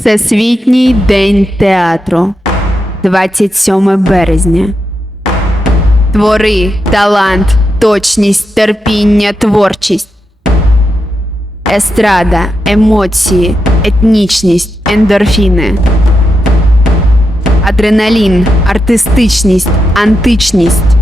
Всесвітній день театру. 27 березня. Твори, талант, точність, терпіння, творчість. Естрада, емоції, етнічність, ендорфіни. Адреналін, артистичність, античність.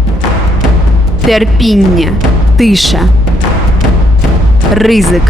Терпіння, тиша. Ризик.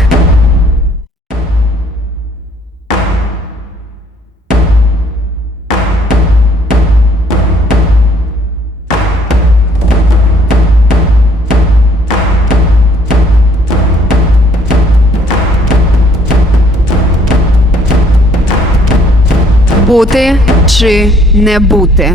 Бути чи не бути.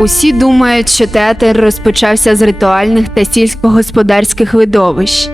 Усі думають, що театр розпочався з ритуальних та сільськогосподарських видовищ.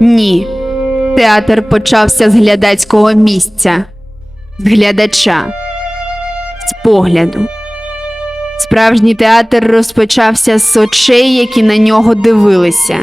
Ні. Театр почався з глядацького місця, з глядача, з погляду. Справжній театр розпочався з очей, які на нього дивилися.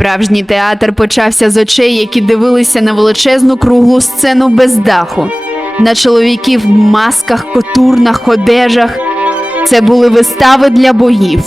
Справжній театр почався з очей, які дивилися на величезну круглу сцену без даху, на чоловіків в масках, котурнах, одежах. Це були вистави для богів.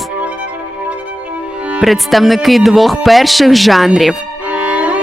Представники двох перших жанрів: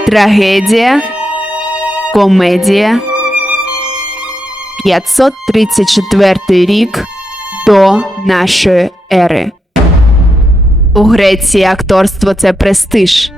трагедія, комедія. 534 рік до нашої ери. У Греції акторство це престиж.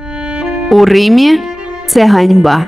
У Римі це ганьба.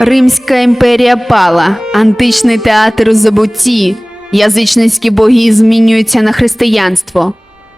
Римська імперія пала, античний театр у забутті, язичницькі боги змінюються на християнство.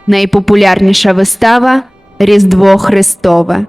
Найпопулярніша вистава Різдво Христове.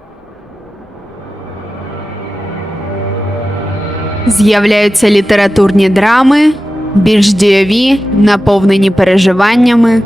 З'являються літературні драми, більш дійові, наповнені переживаннями,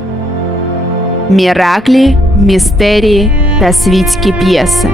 міраклі, містерії та світські п'єси.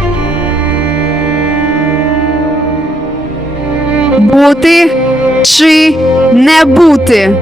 Бути чи не бути?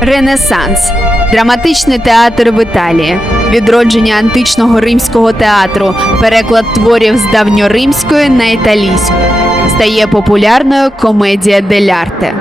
Ренесанс. Драматичний театр в Італії. Відродження античного римського театру. Переклад творів з давньоримської на італійську. Стає популярною комедія дель-арте.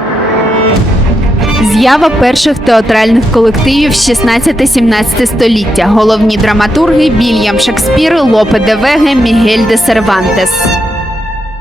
З'ява перших театральних колективів 16-17 століття. Головні драматурги Вільям Шекспір, Лопе де Веге, Мігель де Сервантес.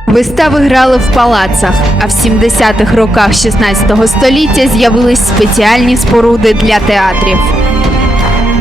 Вистави грали в палацах, а в 70-х роках 16 століття з'явились спеціальні споруди для театрів.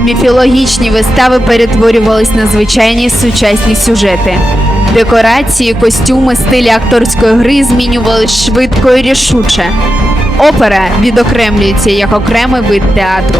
Міфологічні вистави перетворювались на звичайні сучасні сюжети. Декорації, костюми, стилі акторської гри змінювались швидко і рішуче. Опера відокремлюється як окремий вид театру.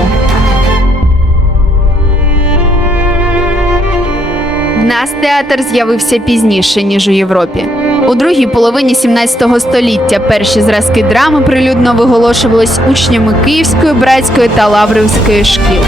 В нас театр з'явився пізніше, ніж у Європі. У другій половині 17 століття перші зразки драми прилюдно виголошувались учнями Київської, братської та Лаврівської шкіл.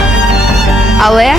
Але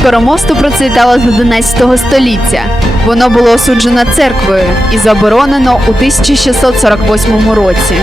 скоромовство процвітало з 11 століття. Воно було осуджено церквою і заборонено у 1648 році.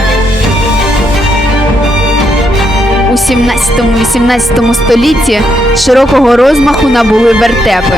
У 17-18 столітті широкого розмаху набули вертепи.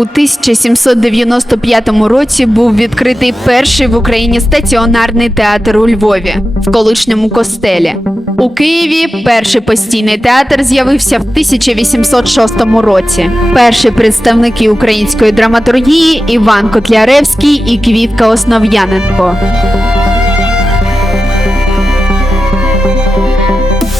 У 1795 році був відкритий перший в Україні стаціонарний театр у Львові в колишньому костелі. У Києві перший постійний театр з'явився в 1806 році. Перші представники української драматургії Іван Котляревський і Квітка Основ'яненко.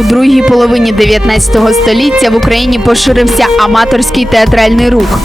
У другій половині 19 століття в Україні поширився аматорський театральний рух.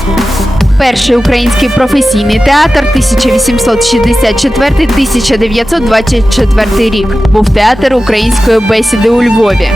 Перший український професійний театр 1864-1924 рік був театр української бесіди у Львові.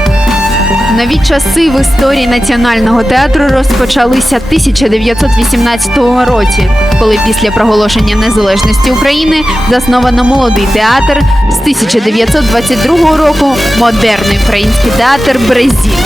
Нові часи в історії національного театру розпочалися 1918 році, коли після проголошення незалежності України засновано молодий театр з 1922 року модерний український театр Брезіль.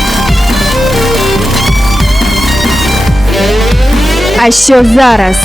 А що зараз?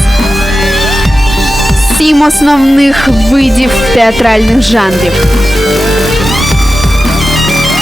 Сім основних видів театральних жанрів.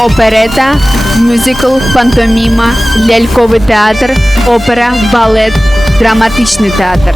Оперета, мюзикл, пантоміма, ляльковий театр, опера, балет, драматичний театр.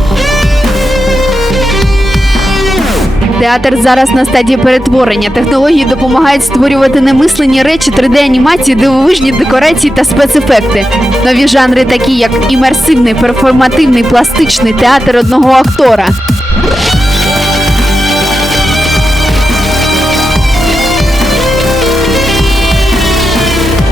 Театр зараз на стадії перетворення. Технології допомагають створювати немислені речі, 3D-анімації, дивовижні декорації та спецефекти. Нові жанри, такі як імерсивний, перформативний, пластичний театр одного актора.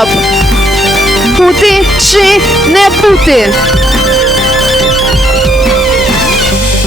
Стоп! Бути чи не бути?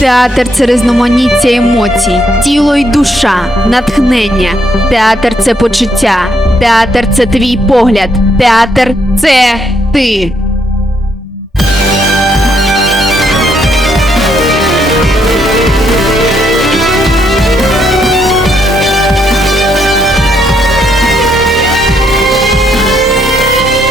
Театр це різноманіття емоцій, тіло й душа, натхнення. Театр це почуття. Театр це твій погляд. Театр це ти.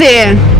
Бути.